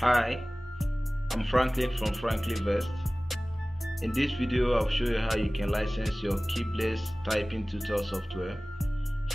Hi, I'm Franklin from Frankly Versed. In this video, I'll show you how you can license your Keyblaze typing tutor software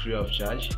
free of charge.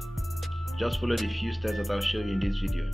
Just follow the few steps that I'll show you in this video.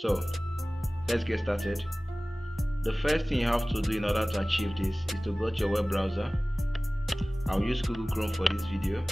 So, let's get started. The first thing you have to do in order to achieve this is to go to your web browser. I'll use Google Chrome for this video.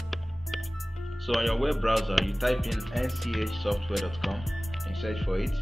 So on your web browser, you type in nchsoftware.com and search for it.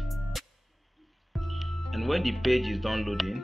And when the page is downloading,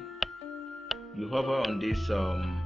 you hover on this um,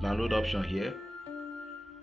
download option here.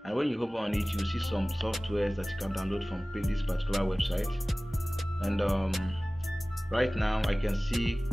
And when you hover on it, you see some softwares that you can download from this particular website. And um, right now, I can see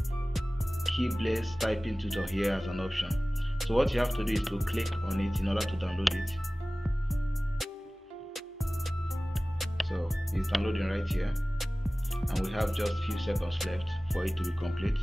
Keyblaze typing tutor here as an option. So what you have to do is to click on it in order to download it. So it's downloading right here and we have just few seconds left for it to be complete.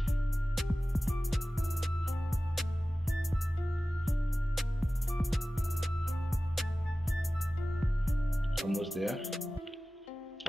Almost there.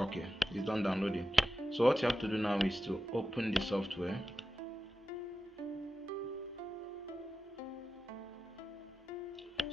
Okay, it's done downloading. So what you have to do now is to open the software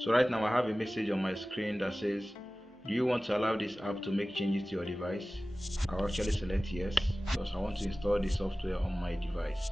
So right now I have a message on my screen that says do you want to allow this app to make changes to your device? I'll actually select yes because I want to install the software on my device.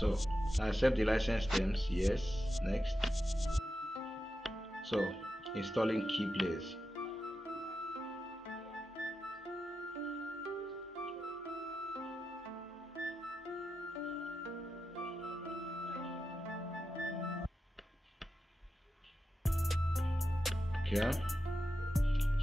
So I accept the license terms, yes, next. So installing key Keyblaze.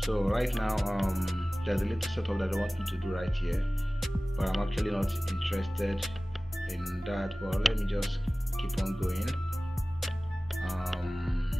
So right now um there's a little setup that I want me to do right here but I'm actually not interested in that but let me just keep on going. Um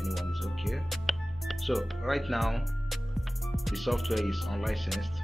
anyone is okay. So right now the software is unlicensed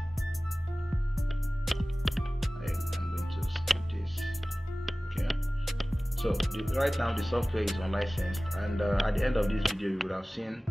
so the, right now the software is unlicensed and uh, at the end of this video you would have seen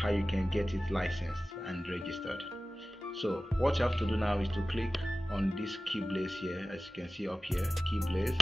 how you can get it licensed and registered. So what you have to do now is to click on this Keyblaze here as you can see up here Keyblaze.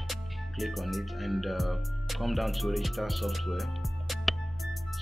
Click on it and uh, come down to register software.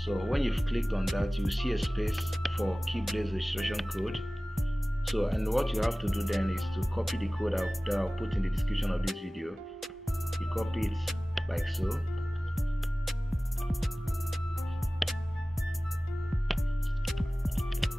So when you've clicked on that you see a space for Keyblaze registration code. So and what you have to do then is to copy the code that I'll put in the description of this video. You copy it like so.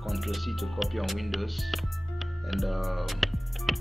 Ctrl C to copy on Windows. And um,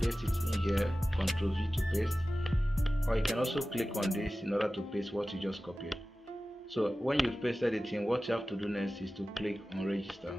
paste it in here. Ctrl V to paste. Or you can also click on this in order to paste what you just copied. So when you've pasted it in what you have to do next is to click on register.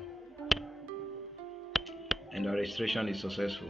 And the registration is successful.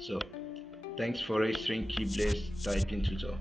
So Thanks for registering Keyblaze typing tutor.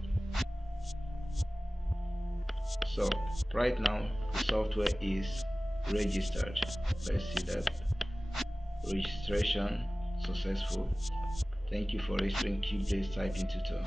So right now the software is registered. Let's see that registration successful. Thank you for registering Keyblaze typing tutor.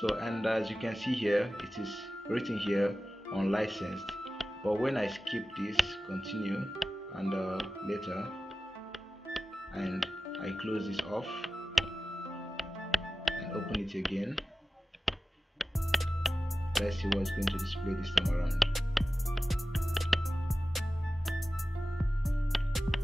So and as you can see here, it is written here unlicensed. But when I skip this, continue and uh, later, and I close this off open it again. Let's see what's going to display this time around.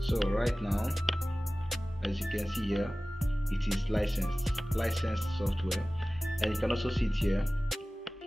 So right now as you can see here it is licensed licensed software. And you can also see it here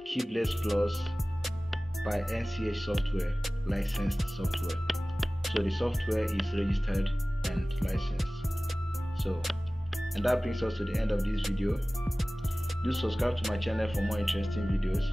Keyblaze Plus by NCH Software licensed software. So the software is registered and licensed. So and that brings us to the end of this video. Do subscribe to my channel for more interesting videos.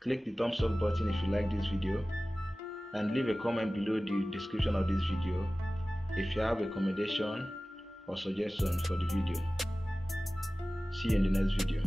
Click the thumbs up button if you like this video. And leave a comment below the description of this video if you have a recommendation or suggestion for the video. See you in the next video